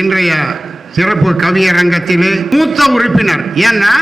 இன்றைய சிறப்பு கவியரங்கத்திலே மூத்த உறுப்பினர். ஏன்னா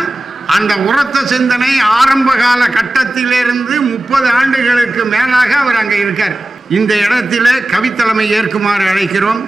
அந்த உரத்த சிந்தனை ஆரம்ப கால கட்டத்திலிருந்து முப்பது ஆண்டுகளுக்கு மேலாக அவர் அங்கே இருக்கார். இந்த இடத்திலே கவித்தலைமை ஏற்குமாறு அழைக்கிறோம்.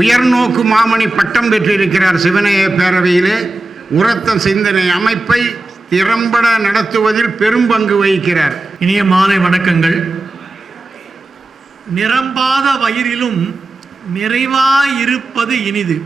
உயர்நோக்கு மாமணி பட்டம் பெற்றிருக்கிறார் சிவனைய பேரவையிலே. உரத்த சிந்தனை அமைப்பை திறம்பட நடத்துவதில் பெரும் பங்கு வகிக்கிறார். இனிய மாலை வணக்கங்கள். நிரம்பாத வயிறிலும் நிறைவாயிருப்பது இனிது.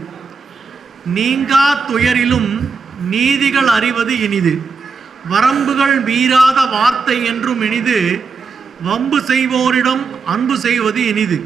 நீங்கா துயரிலும் நீதிகள் அறிவது இனிது. வரம்புகள் மீறாத வார்த்தை என்றும் இனிது. வம்பு செய்வோரிடம் அன்பு செய்வது இனிது.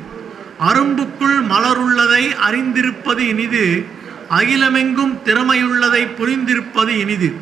அரும்புக்குள் மலருள்ளதை அறிந்திருப்பது இனிது. அகிலமெங்கும் திறமையுள்ளதை புரிந்திருப்பது இனிது.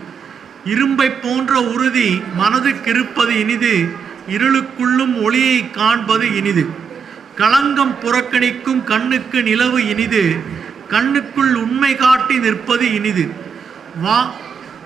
இரும்பை போன்ற உறுதி மனதுக்கிருப்பது இனிது. இருளுக்குள்ளும் ஒளியை காண்பது இனிது. களங்கம் புறக்கணிக்கும் கண்ணுக்கு நிலவு இனிது கண்ணுக்குள் உண்மை காட்டி நிற்பது இனிது. வா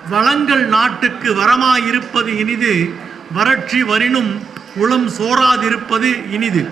வளங்கள் நாட்டுக்கு வரமாயிருப்பது இனிது வறட்சி வரினும் குளம் சோராதிருப்பது இனிது.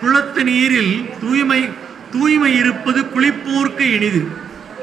குளத்து நீரில் தூய்மை தூய்மை இருப்பது குளிப்போர்க்கு இனிது.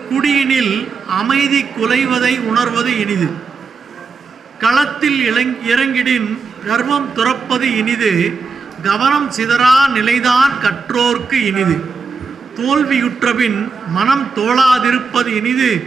குடியினில் அமைதி குலைவதை உணர்வது இனிது. களத்தில் இறங்கிடின் கர்வம் துறப்பது இனிது. கவனம் சிதறா நிலைதான் கற்றோர்க்கு இனிது. தோல்வியுற்றபின் மனம் தோளாதிருப்பது இனிது.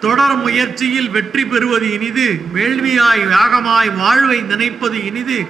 தொடர் முயற்சியில் வெற்றி பெறுவது இனிது. வேள்வியாய் வேகமாய் வாழ்வை நினைப்பது இனிது.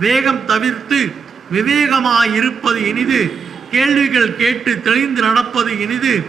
வேகம் தவிர்த்து விவேகமாய் இருப்பது இனிது. கேள்விகள் கேட்டு தெளிந்து நடப்பது இனிது.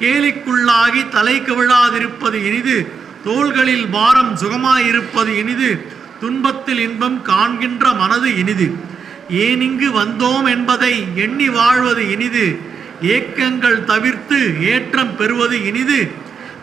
கேலிக்குள்ளாகி தலை கவிழாதிருப்பது இனிது. தோள்களில் பாரம் சுகமாயிருப்பது இனிது. துன்பத்தில் இன்பம் காண்கின்ற மனது இனிது. ஏனிங்கு வந்தோம் என்பதை எண்ணி வாழ்வது இனிது. ஏக்கங்கள் தவிர்த்து ஏற்றம் பெறுவது இனிது.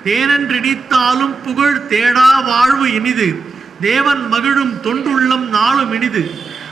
தேனன்றிடித்தாலும் புகழ் தேடா வாழ்வு இனிது. தேவன் மகிழும் தொண்டுள்ளம் நாளும் இனிது.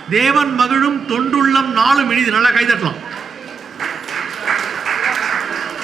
தேவன் மகிழும் தொண்டுள்ளம் நாளும் இனிது. நல்லா கைதட்டலாம்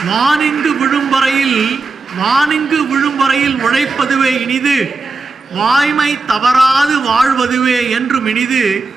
வானிங்கு விழும் வரையில் வானிங்கு விழும் வரையில் உழைப்பதுவே இனிது. வாய்மை தவறாது வாழ்வதுவே என்றும் இனிது.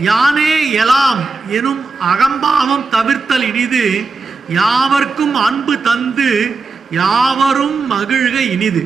யானே எலாம் எனும் அகம்பாவம் தவிர்த்தல் இனிது யாவர்க்கும் அன்பு தந்து யாவரும் மகிழ்க இனிது.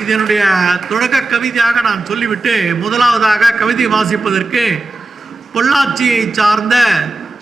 இது என்னுடைய தொடக்க கவிதையாக நான் சொல்லிவிட்டு முதலாவதாக கவிதை வாசிப்பதற்கு பொள்ளாச்சியை சார்ந்த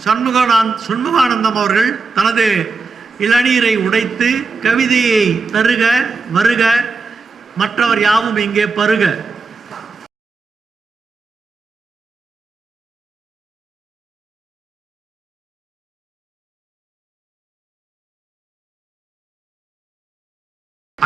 சண்முகானந்த் சண்முகானந்தம் அவர்கள் தனது இளநீரை உடைத்து கவிதையை தருக வருக மற்றவர் யாவும் இங்கே பருக.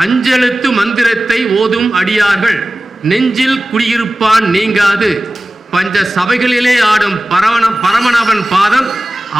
அஞ்செழுத்து மந்திரத்தை ஓதும் அடியார்கள். நெஞ்சில் குடியிருப்பான் நீங்காது. பஞ்ச சபைகளிலே ஆடும் பரவன பரமணவன் பாதம்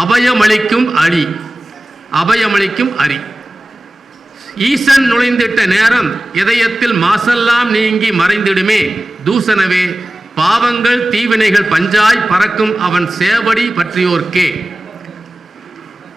அபயமளிக்கும் அடி. அபயமளிக்கும் அரி. ஈசன் நுழைந்திட்ட நேரம் இதயத்தில் மாசெல்லாம் நீங்கி மறைந்திடுமே. தூசனவே பாவங்கள் தீவினைகள் பஞ்சாய் பறக்கும் அவன் சேவடி பற்றியோர்க்கே.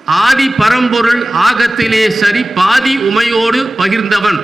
ஆதி பரம்பொருள் ஆகத்திலே சரி பாதி உமையோடு பகிர்ந்தவன்.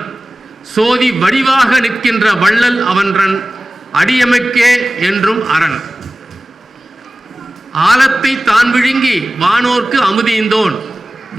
சோதி வடிவாக நிற்கின்ற வள்ளல் அவன்றன் அடியமைக்கே என்றும் அரண். ஆலத்தை தான் விழுங்கி வானோர்க்கு அமுதிந்தோன்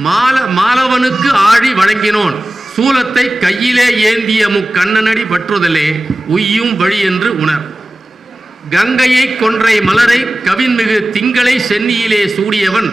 மால மாலவனுக்கு ஆழி வழங்கினோன். சூலத்தை கையிலே ஏந்திய முக்கண்ணனடி பற்றுதலே உய்யும் வழி என்று உணர். கங்கையை கொன்றை மலரை கவின்மிகு திங்களை சென்னியிலே சூடியவன்.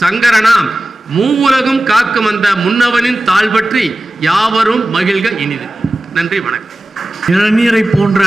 சங்கரனாம் மூவுலகும் காக்கும் அந்த முன்னவனின் தாழ் பற்றி யாவரும் மகிழ்க இனிது. நன்றி வணக்கம். இளநீரை போன்ற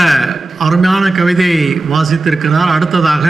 அருமையான கவிதையை வாசித்திருக்கிறார் அடுத்ததாக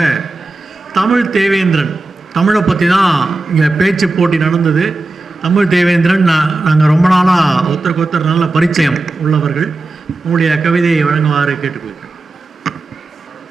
தமிழ் தேவேந்திரன். தமிழை பற்றி தான் இங்கே பேச்சு போட்டி நடந்தது. தமிழ் தேவேந்திரன் நான் நாங்கள் ரொம்ப நாளாக ஒருத்தருக்கு ஒருத்தர் நல்ல பரிச்சயம் உள்ளவர்கள். உங்களுடைய கவிதையை வழங்குமாறு கேட்டுக்கொள்கிறேன்.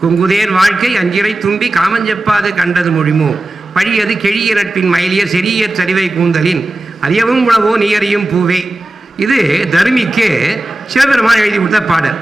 குங்குதேர் வாழ்க்கை அஞ்சிரை தும்பி காமஞ்செப்பாது கண்டது மொழிமோ? பழியது கெழிய நட்பின் மயிலிய செரிய சரிவை கூந்தலின். அறியவும் உளவோ நீயறியும் பூவே. இது தருமிக்கு சிவபெருமான் எழுதி கொடுத்த பாடல்.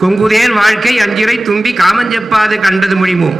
கொங்குதேன் வாழ்க்கை அஞ்சிரை தும்பி காமஞ்செப்பாது கண்டது மொழிமோ.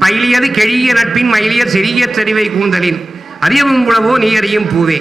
பயிலியது கெழிய நட்பின் மயிலிய செரிய சரிவை கூந்தலின். அறியவும் உளவோ நீயறியும் பூவே.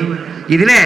இதில்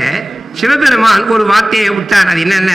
சிவபெருமான் ஒரு வார்த்தையை விட்டார். அது என்னென்ன?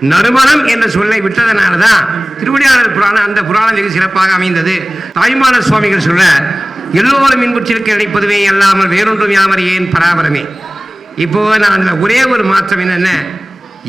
நறுமணம் என்ற சொல்லை விட்டதனால தான் திருவிடையாளர் புராணம் அந்த புராணம் வெகு சிறப்பாக அமைந்தது. தாய்மான சுவாமிகள் சொல்ல எல்லோரும் இன்புற்றிருக்க நினைப்பதுவே அல்லாமல் வேறொன்றும் யாமர் ஏன் பராபரமே? இப்போ நான் அதில் ஒரே ஒரு மாற்றம் என்னென்ன?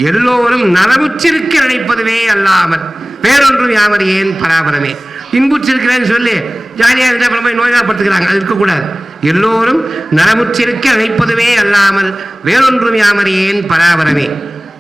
எல்லோரும் நலமுற்றிருக்க நினைப்பதுவே அல்லாமல் வேறொன்றும் யாமர் ஏன் பராபரமே? இன்புற்றிருக்கிறேன்னு சொல்லி ஜாலியாக இருந்தால் அப்புறம் போய் நோய்தாப்படுத்துக்கிறாங்க அது இருக்கக்கூடாது. எல்லோரும் நலமுற்றிருக்க நினைப்பதுவே அல்லாமல் வேறொன்றும் யாமர் ஏன் பராபரமே?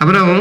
அப்புறம்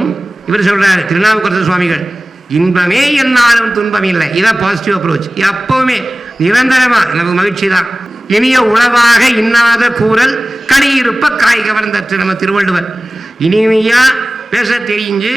இவர் சொல்கிறார் திருநாவுக்கரசு சுவாமிகள் இன்பமே என்னாலும் துன்பம் இல்லை. இதான் பாசிட்டிவ் அப்ரோச் எப்பவுமே நிரந்தரமா நமக்கு மகிழ்ச்சி தான் இனிய உளவாக இன்னாத கூறல் கனியிருப்ப காய் கவர்ந்தற்று நம்ம திருவள்ளுவர். இனிமையா பேச தெரிஞ்சு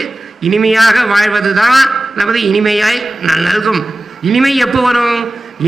இனிமையாக வாழ்வது தான் நமது இனிமையாய் நல்கும். இனிமை எப்போ வரும்?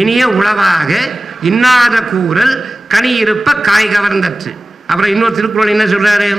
இனிய உளவாக இன்னாத கூறல் கனியிருப்ப காய் கவர்ந்தற்று அப்புறம் இன்னொரு திருக்குறள் என்ன சொல்றாரு?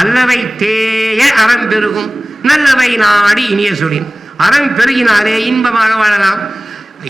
அல்லவை தேய அறம் பெருகும் நல்லவை நாடி இனிய சொல்லின். அறம் பெருகினாலே இன்பமாக வாழலாம்.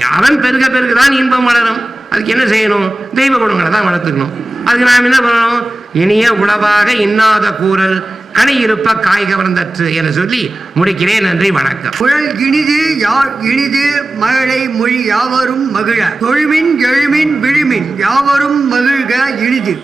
அறம் பெருக பெருகுதான் இன்பம் வளரும். அதுக்கு என்ன செய்யணும்? தெய்வ குணங்களை தான் வளர்த்துக்கணும். அதுக்கு நாம் என்ன பண்ணணும்? இனிய உளவாக இன்னாத கூறல் கனி இருப்ப காய் கவர்ந்தற்று என சொல்லி முடிக்கிறேன். நன்றி வணக்கம். புழல் இனிது யார் இனிது மழலை மொழி யாவரும் மகிழ. தொழுமின் எழுமின் விழுமின் யாவரும் மகிழ்க இனிது.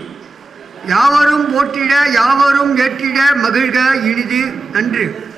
யாவரும் போற்றிட யாவரும் ஏற்றிட மகிழ்க இனிது. நன்று.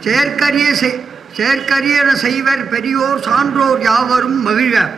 செயற்கரிய செய் செயற்கரியன செய்வர் பெரியோர் சான்றோர் யாவரும் மகிழ்க.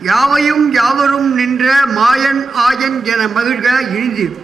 யாவையும் யாவரும் நின்ற மாயன் ஆயன் என மகிழ்க இனிது.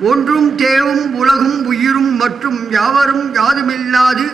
ஒன்றும் தேவும் உலகும் உயிரும் மற்றும் யாவரும் யாதுமில்லாது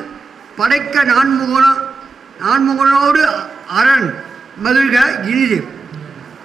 படைக்க நான்முகன நான்முகனோடு அரண் மகிழ்க இனிது.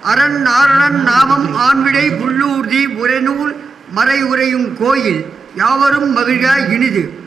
அரண் நாரணன் நாமம் ஆண்விடை புல்லூர்தி உரைநூல் மறை உரையும் கோயில் யாவரும் மகிழ்க இனிது.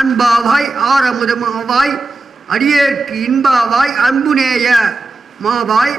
அன்பாவாய் ஆரமுதமாவாய் அடியேற்கு இன்பாவாய் அன்புநேய மாவாய்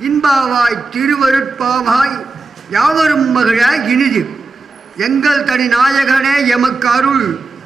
இன்பாவாய் திருவருட்பாவாய் யாவரும் மகிழ இனிது. எங்கள் தனி நாயகனே எமக்கு அருள்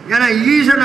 என ஈசன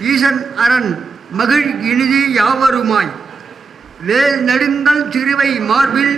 ஈசன் அரண் மகிழ் இனிது யாவருமாய். வேல் நெடுங்கள் திருவை மார்பில்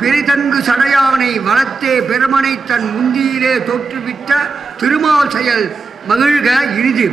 பிரிதங்கு சடையானை வளர்த்தே பெருமனை தன் முந்தியிலே தோற்றுவித்த திருமால் செயல் மகிழ்க இனிது.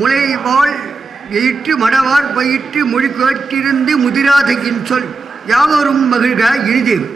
முளைவாள் எயிற்று மடவார் பயிற்று மொழி கேட்டிருந்து முதிராதையின் சொல். யாவரும் மகிழ்க இனிது.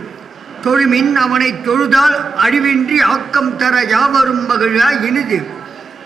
தொழுமின் அவனை தொழுதால் அழிவின்றி ஆக்கம் தர யாவரும் மகிழ்க இனிது.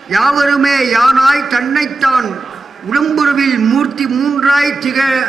யாவருமே யானாய் தன்னைத்தான் உடம்புருவில் மூர்த்தி மூன்றாய் திகழ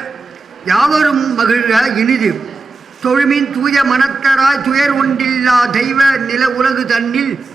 யாவரும் மகிழ்க இனிது. தொழுமின் தூய மனத்தராய் துயர் ஒன்றில்லா தெய்வ நில உலகு தன்னில்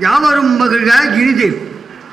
யாவரும் மகிழ்க இனிது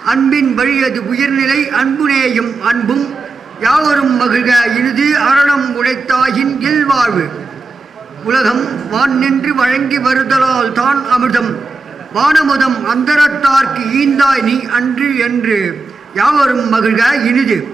அன்பின் வழியது உயர்நிலை அன்புநேயும் அன்பும். யாவரும் மகிழ்க இனிது அரணம் உடைத்தாயின் இல்வாழ்வு. உலகம் வான் நின்று வழங்கி வருதலால் தான் அமிர்தம். வானமுதம் அந்தரத்தார்க்கு ஈந்தாய் நீ அன்று என்று. யாவரும் மகிழ்க இனிது.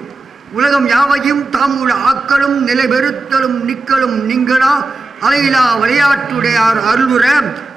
உலகம் யாவையும் தாம் உள்ள ஆக்களும் நிலைபெறுத்தலும் நிக்கலும் நீங்களா? அலையிலா விளையாட்டுடையார் அருளுற.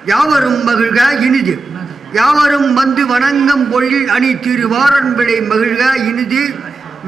யாவரும் மகிழ்க இனிது. யாவரும் வந்து வணங்கம் பொழில் அணி திருவாரன் விளை மகிழ்க இனிது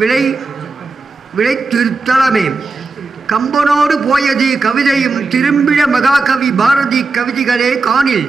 விளை விளை திருத்தலமே கம்பனோடு போயது கவிதையும் திரும்பிட மகாகவி பாரதி கவிதைகளே காணில்.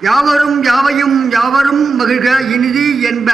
யாவரும் யாவையும் யாவரும் மகிழ்க இனிது என்ப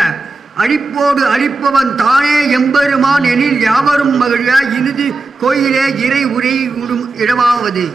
அழிப்போடு அழிப்பவன் தானே எம்பெருமான் எனில் யாவரும் மகிழ்க இனிது கோயிலே இறை உரை விடும் இடமாவது.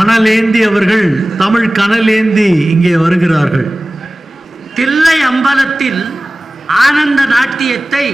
அனலேந்தி அவர்கள் தமிழ் கனலேந்தி இங்கே வருகிறார்கள். தில்லை அம்பலத்தில் ஆனந்த நாட்டியத்தை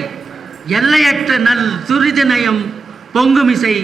எல்லையற்ற நல் சுரிதிநயம் பொங்குமிசை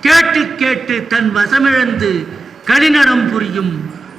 கேட்டு கேட்டு தன் வசமிழந்து களிநடம் புரியும்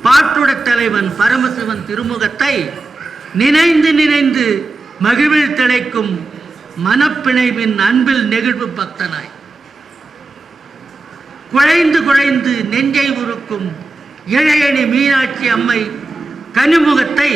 பாட்டுட தலைவன் பரமசிவன் திருமுகத்தை நினைந்து நினைந்து மகிழ்வில் திளைக்கும் மனப்பிணைவின் அன்பில் நெகிழ்வு பக்தனாய். குழைந்து குழைந்து நெஞ்சை உருக்கும் இழையணி மீனாட்சி அம்மை கனிமுகத்தை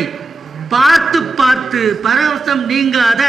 பார்த்து பார்த்து பரவசம் நீங்காத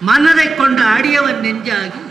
மனதை கொண்ட அடியவன் நெஞ்சாகி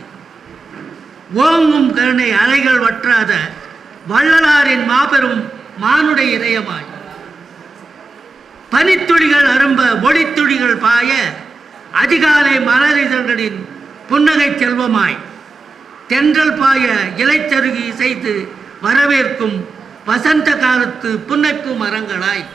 ஓங்கும் கருணை அலைகள் வற்றாத வள்ளலாரின் மாபெரும் மானுட இதயமாய் பனித்துளிகள் அரும்ப ஒளித்துளிகள் பாய அதிகாலை மலரிதழ்களின் புன்னகை செல்வமாய் தென்றல் பாய இலைச்சருகி இசைத்து வரவேற்கும் வசந்த காலத்து புன்னைப்பு மரங்களாய்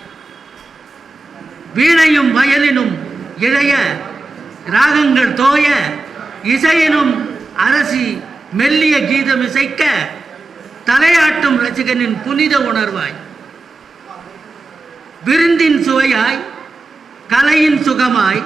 வீணையும் வயலினும் இழைய ராகங்கள் தோய இசையினும் அரசி மெல்லிய கீதம் இசைக்க தலையாட்டும் ரசிகனின் புனித உணர்வாய். விருந்தின் சுவையாய் கலையின் சுகமாய்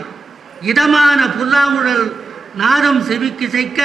இதமான புல்லாங்குழல் நாதம் செவிக்கிசைக்க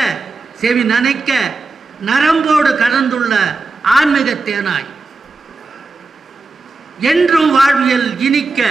செவி நனைக்க நரம்போடு கடந்துள்ள ஆன்மீக தேனாய் என்றும் வாழ்வியல் இனிக்க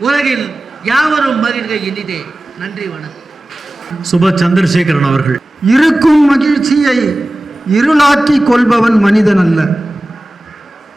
உலகில் யாவரும் மகிழ்க இனிதே நன்றி வணக்கம். சுப சந்திரசேகரன் அவர்கள். இருக்கும் மகிழ்ச்சியை இருளாக்கிக் கொள்பவன் மனிதன் அல்ல.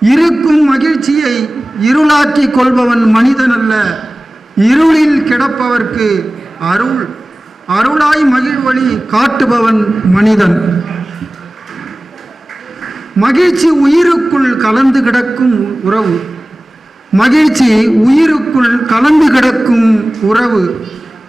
இருக்கும் மகிழ்ச்சியை இருளாக்கிக் கொள்பவன் மனிதன் அல்ல. இருளில் கிடப்பவர்க்கு அருள் அருளாய் மகிழ்வழி காட்டுபவன் மனிதன். மகிழ்ச்சி உயிருக்குள் கலந்து கிடக்கும் உறவு. மகிழ்ச்சி உயிருக்குள் கலந்து கிடக்கும் உறவு.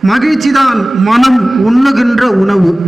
மகிழ்ச்சிதான் மனம் உண்ணுகின்ற உணவு.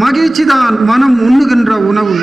மகிழ்ச்சிதான் மனம் உண்ணுகின்ற உணவு.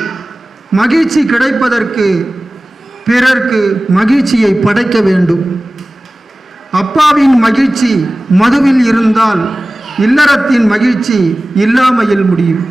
மகிழ்ச்சி கிடைப்பதற்கு பிறர்க்கு மகிழ்ச்சியை படைக்க வேண்டும். அப்பாவின் மகிழ்ச்சி மதுவில் இருந்தால் இல்லறத்தின் மகிழ்ச்சி இல்லாமையில் முடியும்.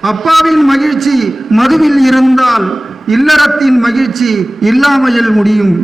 அப்பாவின் மகிழ்ச்சி மதுவில் இருந்தால் இல்லறத்தின் மகிழ்ச்சி இல்லாமையில் முடியும்.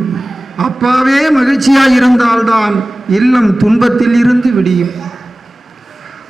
அப்பாவே மகிழ்ச்சியாய் இருந்தால்தான் இல்லம் துன்பத்தில் இருந்து விடியும்.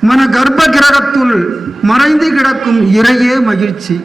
மன கர்ப்ப கிரகத்துள் மறைந்து கிடக்கும் இறையே மகிழ்ச்சி.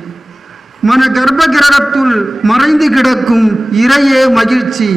மன கர்ப்ப கிரகத்துள் மறைந்து கிடக்கும் இறையே மகிழ்ச்சி.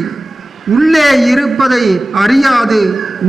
உள்ளே இருப்பதை அறியாது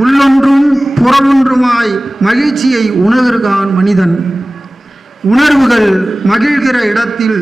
உள்ளொன்றும் புறமொன்றுமாய் மகிழ்ச்சியை உணர்கிறான் மனிதன். உணர்வுகள் மகிழ்கிற இடத்தில்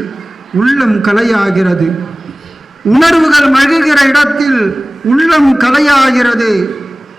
உள்ளம் கலையாகிறது. உணர்வுகள் மகிழ்கிற இடத்தில் உள்ளம் கலையாகிறது.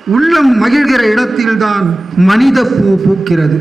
உள்ளம் மகிழ்கிற இடத்தில்தான் மனித பூ பூக்கிறது.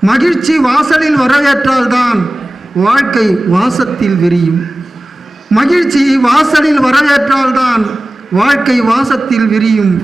மகிழ்ச்சி வாசலில் வரவேற்றால்தான் வாழ்க்கை வாசத்தில் விரியும். மகிழ்ச்சி வாசலில் வரவேற்றால்தான் வாழ்க்கை வாசத்தில் விரியும்.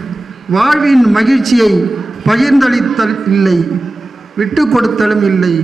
வாழ்வின் மகிழ்ச்சியை பகிர்ந்தளித்தல் இல்லை விட்டு கொடுத்தலும் இல்லை.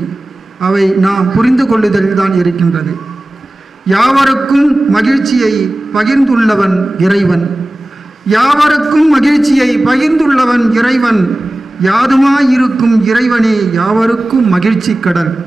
அவை நாம் புரிந்து கொள்ளுதல்தான் இருக்கின்றது. யாவருக்கும் மகிழ்ச்சியை பகிர்ந்துள்ளவன் இறைவன். யாவருக்கும் மகிழ்ச்சியை பகிர்ந்துள்ளவன் இறைவன். யாதுமாயிருக்கும் இறைவனே யாவருக்கும் மகிழ்ச்சி கடல்.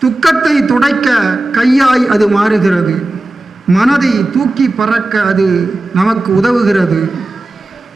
துக்கத்தை துடைக்க கையாய் அது மாறுகிறது. மனதை தூக்கி பறக்க அது நமக்கு உதவுகிறது.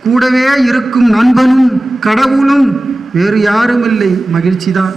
கூடவே இருக்கும் நண்பனும் கடவுளும் வேறு யாரும் இல்லை மகிழ்ச்சிதான்.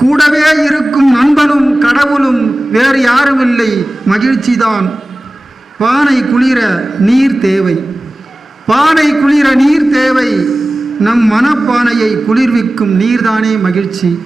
கூடவே இருக்கும் நண்பனும் கடவுளும் வேறு யாரும் இல்லை மகிழ்ச்சிதான். பானை குளிர நீர் தேவை. பானை குளிர நீர் தேவை. நம் மனப்பானையை குளிர்விக்கும் நீர்தானே மகிழ்ச்சி.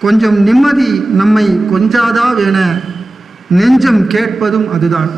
கொஞ்சம் நிம்மதி நம்மை கொஞ்சாதா வேண. நெஞ்சம் கேட்பதும் அதுதான்.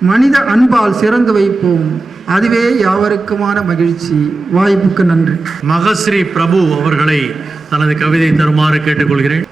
மனித அன்பால் சிறந்து வைப்போம். அதுவே யாவருக்குமான மகிழ்ச்சி. வாய்ப்புக்கு நன்றி. மகஸ்ரீ பிரபு அவர்களை தனது கவிதை தருமாறு கேட்டுக்கொள்கிறேன்.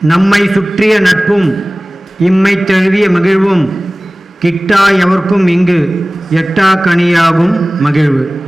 நம்மை சுற்றிய நட்பும் இம்மை தழுவிய மகிழ்வும் கிட்டா எவர்க்கும் இங்கு எட்டா கனியாகும் மகிழ்வு.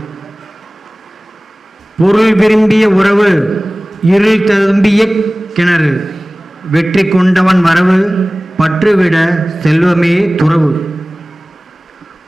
பொருள் விரும்பிய உறவு இருள் ததும்பிய கிணறு. வெற்றி கொண்டவன் வரவு பற்றுவிட செல்வமே துறவு.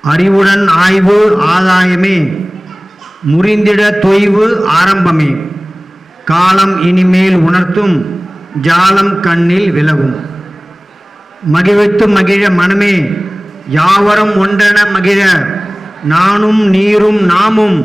அறிவுடன் ஆய்வு ஆதாயமே. முறிந்திட தொய்வு ஆரம்பமே. காலம் இனிமேல் உணர்த்தும் ஜாலம் கண்ணில் விலகும். மகிழ்வித்து மகிழ மனமே யாவரும் ஒன்றென மகிழ நானும் நீரும் நாமும்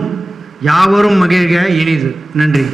யாவரும் மகிழ்க இனிது. நன்றி.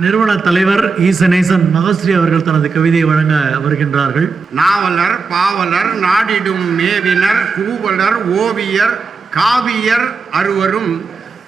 நிறுவன தலைவர் ஈசநேசன் மகஸ்ரீ அவர்கள் தனது கவிதையை வழங்க வருகின்றார்கள். நாவலர் பாவலர் நாடிடும் மேவினர் கூவலர் ஓவியர் காவியர் அறுவரும்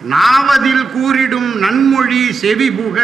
நாவதில் கூறிடும் நன்மொழி செவிபுக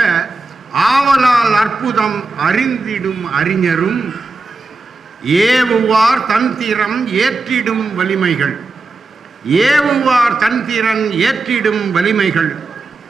ஆவலால் அற்புதம் அறிந்திடும் அறிஞரும் ஏவுவார் தன்திறம் ஏற்றிடும் வலிமைகள். ஏவுவார் தன்திறன் ஏற்றிடும் வலிமைகள்.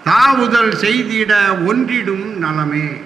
தாவுதல் செய்திட ஒன்றிடும் நலமே.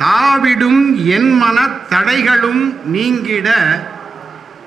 தாவிடும் என் மனத் தடைகளும் நீங்கிட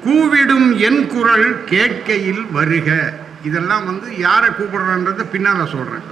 கூவிடும் என் குரல் கேட்கையில் வருக. இதெல்லாம் வந்து யாரை கூப்பிடுறன்றதை பின்னால் சொல்கிறேன்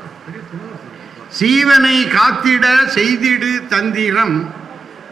சீவனை காத்திட செய்திடு தந்திரம்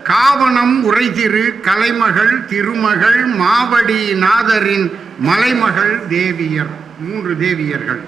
காவணம் உரைதிரு கலைமகள் திருமகள் மாவடி நாதரின் மலைமகள் தேவியர் மூன்று தேவியர்கள்.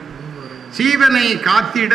சீவனை காத்திட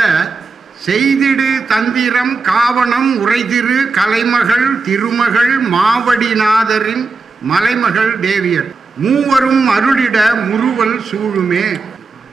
செய்திடு தந்திரம் காவணம் உரைதிரு கலைமகள் திருமகள் மாவடிநாதரின் மலைமகள் தேவியர். மூவரும் அருளிட முறுவல் சூழுமே.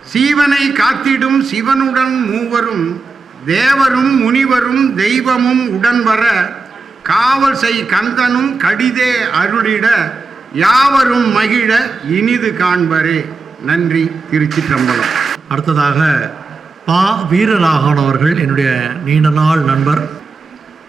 சீவனை காத்திடும் சிவனுடன் மூவரும் தேவரும் முனிவரும் தெய்வமும் உடன் வர காவல் செய் கந்தனும் கடிதே அருளிட யாவரும் மகிழ இனிது காண்பரே. நன்றி திருச்சிற்றம்பலம். அடுத்ததாக பா. வீரராகவன் அவர்கள் என்னுடைய நீண்ட நாள் நண்பர்.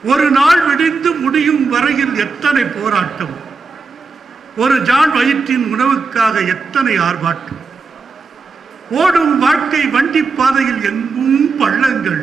ஒரு நாள் விடிந்து முடியும் வரையில் எத்தனை போராட்டம்? ஒரு ஜான் வயிற்றின் உணவுக்காக எத்தனை ஆர்ப்பாட்டம்? ஓடும் வாழ்க்கை வண்டி பாதையில் எங்கும் பள்ளங்கள்.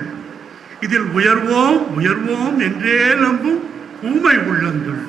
இதில் உயர்வோம் உயர்வோம் என்றே நம்பும் ஊமை உள்ளங்கள்.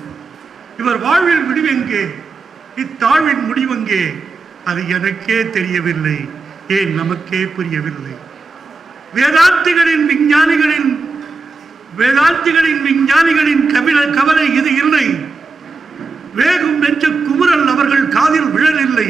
இவர் வாழ்வில் விடுவெங்கே இத்தாழ்வின் முடிவெங்கே? அது எனக்கே தெரியவில்லை. ஏன் நமக்கே புரியவில்லை? வேதாந்திகளின் விஞ்ஞானிகளின் வேதாந்திகளின் விஞ்ஞானிகளின் கபில கவலை இது இல்லை. வேகும் நெஞ்ச குமுறல் அவர்கள் காதில் விழலில்லை.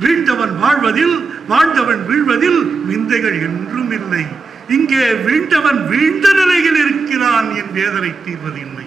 வீழ்ந்தவன் வாழ்வதில் வாழ்ந்தவன் வீழ்வதில் விந்தைகள் என்றும் இல்லை. இங்கே வீழ்ந்தவன் வீழ்ந்த நிலையில் இருக்கிறான் என் வேதனை தீர்வதில்லை.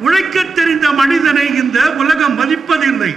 உழைக்கத் தெரிந்த மனிதனை இந்த உலகம் மதிப்பதில்லை.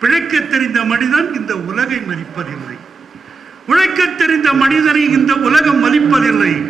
பிழைக்கத் தெரிந்த மனிதன் இந்த உலகை மதிப்பதில்லை. உழைக்கத் தெரிந்த மனிதனை இந்த உலகம் மதிப்பதில்லை.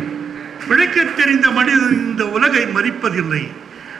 பிழைக்கத் தெரிந்த மனிதன் இந்த உலகை மதிப்பதில்லை.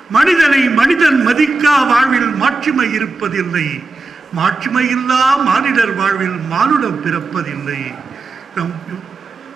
மனிதனை மனிதன் மதிக்கா வாழ்வில் மாற்றுமை இருப்பதில்லை. மாட்சிமை இல்லா மானிடர் வாழ்வில் மானுடம் பிறப்பதில்லை. நம்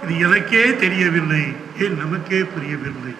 இது எனக்கே தெரியவில்லை. ஏன் நமக்கே புரியவில்லை?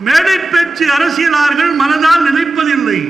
மேடை பேச்சு அரசியலார்கள் மனதால் நினைப்பதில்லை.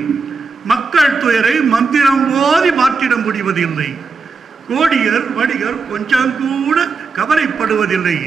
மக்கள் துயரை மந்திரம் ஓதி மாற்றிட முடிவதில்லை. கோடியர் வடிகர் கொஞ்சம் கூட கவலைப்படுவதில்லை.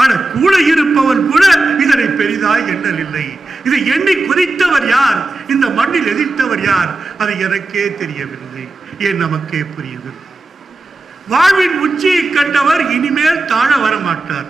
ஆனால் கூட இருப்பவன் கூட இதனை பெரிதாய் எண்ணல் இல்லை இதை எண்ணி குதித்தவர் யார்? இந்த மண்ணில் எதிர்த்தவர் யார்? அது எனக்கே தெரியவில்லை. ஏன் நமக்கே புரியவில்லை வாழ்வின் உச்சியை கண்டவர் இனிமேல் தாழ வரமாட்டார்.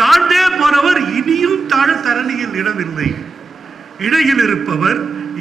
தாழ்ந்தே போனவர் இனியும் தாழ தரணியில் இடமில்லை. இடையில் இருப்பவர்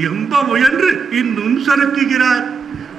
எம்ப முயன்று இன்னும் சறுக்குகிறார்.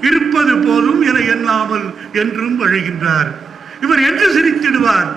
இருப்பது போதும் என எண்ணாமல் என்றும் வழிகின்றார் இவர் என்று சிரித்திடுவார்.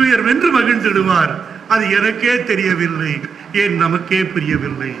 துயர் வென்று மகிழ்ந்திடுவார். அது எனக்கே தெரியவில்லை ஏன் நமக்கே புரியவில்லை?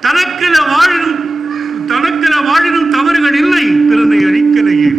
தனக்கென வாழினும் தனக்கென வாழினும் தவறுகள் இல்லை பிறனை அழிக்கலையே.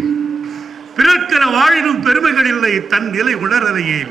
பிறர்க்கென வாழினும் பெருமைகள் இல்லை தன் நிலை உணரலையே.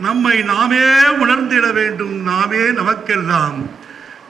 நம்மை நாமே உணர்ந்திட வேண்டும் நாமே நமக்கெல்லாம்.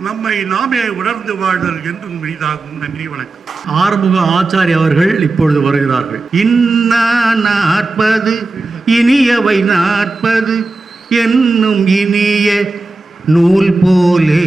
நம்மை நாமே உணர்ந்து வாழ்தல் என்றும் எளிதாகும் நன்றி வணக்கம். ஆறுமுக ஆச்சாரி அவர்கள் இப்பொழுது வருகிறார்கள். இன்னா நாற்பது இனியவை நாற்பது என்னும் இனிய நூல் போலே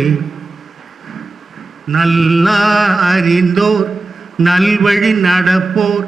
நல்லா அறிந்தோர் நல்வழி நடப்போர்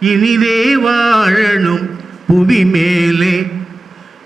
இனிதே வாழணும் புவி மேலே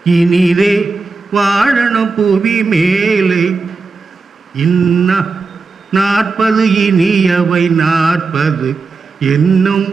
இனிதே வாழணும் புவி மேலே. இன்ன நாற்பது இனியவை நாற்பது என்னும்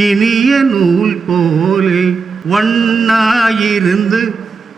இனிய நூல் போலே ஒன்னாயிருந்து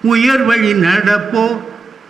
உயர் வழி நடப்போ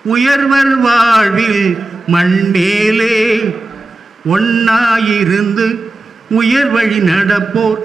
உயர்வர் வாழ்வில் மண்மேலே ஒன்னாயிருந்து உயர் வழி நடப்போர்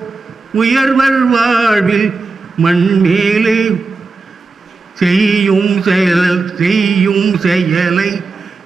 உயர்வர் வாழ்வில் மண்மேலே செய்யும் செயல் செய்யும் செயலை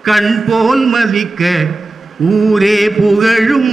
கண் போல் மதிக்க ஊரே புகழும்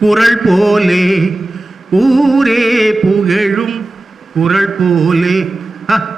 குரல் போலே ஊரே புகழும் குரல் போலே.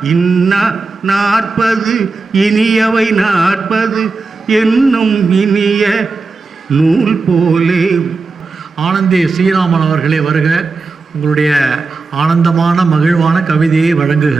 இன்னா நாற்பது இனியவை நாற்பது என்னும் இனிய நூல் போலே. ஆனந்தி ஸ்ரீராமன் அவர்களே வருக உங்களுடைய ஆனந்தமான மகிழ்வான கவிதையை வழங்குக.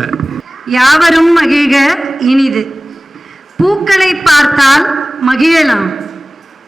யாவரும் மகிழ்க இனிது. பூக்களை பார்த்தால் மகிழலாம்.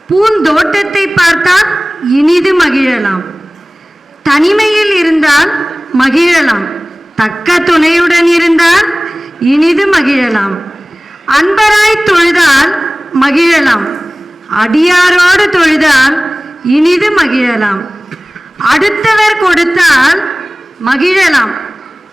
பூந்தோட்டத்தை பார்த்தால் இனிது மகிழலாம். தனிமையில் இருந்தால் மகிழலாம். தக்க துணையுடன் இருந்தால் இனிது மகிழலாம். அன்பராய் தொழுதால் மகிழலாம். அடியாரோடு தொழுதால் இனிது மகிழலாம். அடுத்தவர் கொடுத்தால் மகிழலாம்.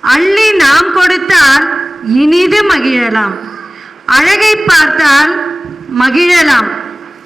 அள்ளி நாம் கொடுத்தால் இனிது மகிழலாம். அழகை பார்த்தால் மகிழலாம்.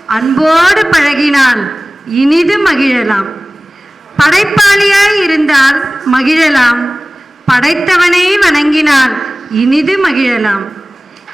அன்போடு பழகினால் இனிது மகிழலாம். படைப்பாளியாய் இருந்தால் மகிழலாம். படைத்தவனை வணங்கினால் இனிது மகிழலாம்.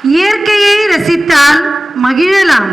இயற்கையை ரசித்தால் மகிழலாம்.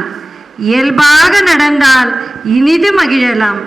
இயல்பாக நடந்தால் இனிது மகிழலாம்.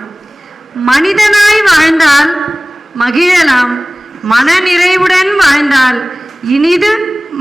மனிதனாய் வாழ்ந்தால் மகிழலாம். மனநிறைவுடன் வாழ்ந்தால் இனிது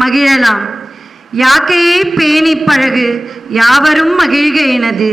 மகிழலாம். யாக்கையை பேணி பழகு யாவரும் மகிழ்க எனது.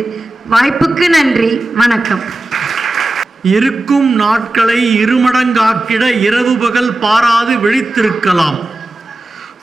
வாய்ப்புக்கு நன்றி வணக்கம். இருக்கும் நாட்களை இருமடங்காக்கிட இரவு பகல் பாராது விழித்திருக்கலாம்.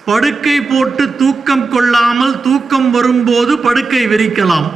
படுக்கை போட்டு தூக்கம் கொள்ளாமல் தூக்கம் வரும்போது படுக்கை விரிக்கலாம்.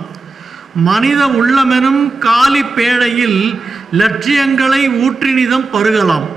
மனித உள்ளமெனும் காலி பேழையில் லட்சியங்களை ஊற்றினிதம் பருகலாம்.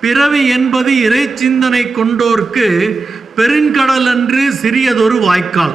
பிறவி என்பது இறை சிந்தனை கொண்டோர்க்கு பெருங்கடல் அன்று சிறியதொரு வாய்க்கால்.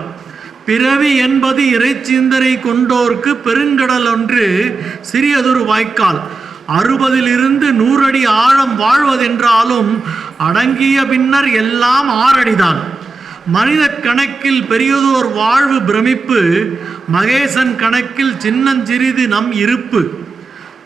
பிறவி என்பது இறை சிந்தனை கொண்டோர்க்கு பெருங்கடல் ஒன்று சிறியதொரு வாய்க்கால். அறுபதிலிருந்து நூறடி ஆழம் வாழ்வதென்றாலும் அடங்கிய பின்னர் எல்லாம் ஆறடிதான். மனித கணக்கில் பெரியதோர் வாழ்வு பிரமிப்பு மகேசன் கணக்கில் சின்னஞ்சிறிது நம் இருப்பு.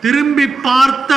திரும்பி பார்த்த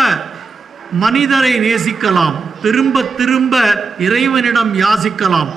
மனிதரை நேசிக்கலாம். திரும்ப திரும்ப இறைவனிடம் யாசிக்கலாம்.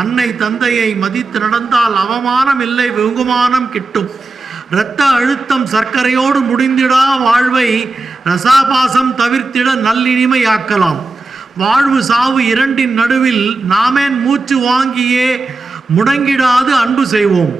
அன்னை தந்தையை மதித்து நடந்தால் அவமானம் இல்லை வெகுமானம் கிட்டும். இரத்த அழுத்தம் சர்க்கரையோடு முடிந்திடா வாழ்வை ரசாபாசம் தவிர்த்திட நல்லினிமையாக்கலாம். வாழ்வு சாவு இரண்டின் நடுவில் நாமேன் மூச்சு வாங்கியே முடங்கிடாது அன்பு செய்வோம்.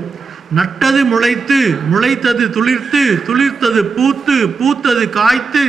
நட்டது முளைத்து முளைத்தது துளிர்த்து துளிர்த்தது பூத்து பூத்தது காய்த்து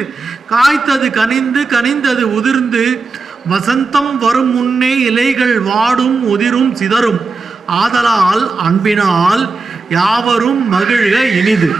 காய்த்தது கனிந்து கனிந்தது உதிர்ந்து வசந்தம் வரும் முன்னே இலைகள் வாடும் உதிரும் சிதறும். ஆதலால் அன்பினால் யாவரும் மகிழ்க இனிது.